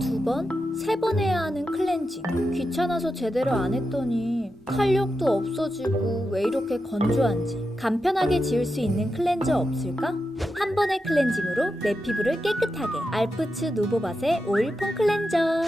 두 번, 세 번 해야 하는 클렌징. 귀찮아서 제대로 안 했더니 탄력도 없어지고 왜 이렇게 건조한지. 간편하게 지울 수 있는 클렌저 없을까? 한 번의 클렌징으로 내 피부를 깨끗하게. 알프츠 누보바세 오일 폼 클렌저.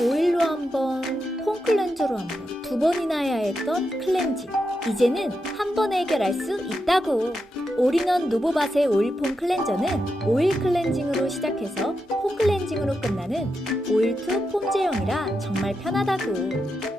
오일로 한 번, 폼 클렌저로 한 번, 두 번이나 해야 했던 클렌징. 이제는 한 번에 해결할 수 있다고. 올인원 누보바세 오일폼 클렌저는 오일 클렌징으로 시작해서 폼 클렌징으로 끝나는 오일 투폼 제형이라 정말 편하다고.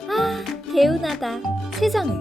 아, 개운하다. 세상에.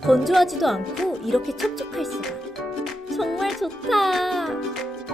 건조하지도 않고 이렇게 촉촉할 수가. 정말 좋다.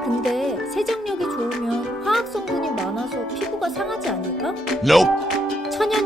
근데 세정력이 좋으면 화학 성분이 많아서 피부가 상하지 않을까? Nope.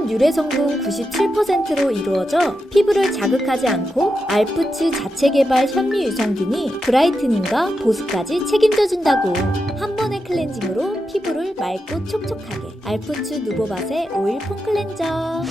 유래 성분 97%로 이루어져 피부를 자극하지 않고 알프츠 자체 개발 현미 유산균이 브라이트닝과 보습까지 책임져 준다고. 한 번의 클렌징으로 피부를 맑고 촉촉하게. 알프츠 누보바세 오일 폼 클렌저.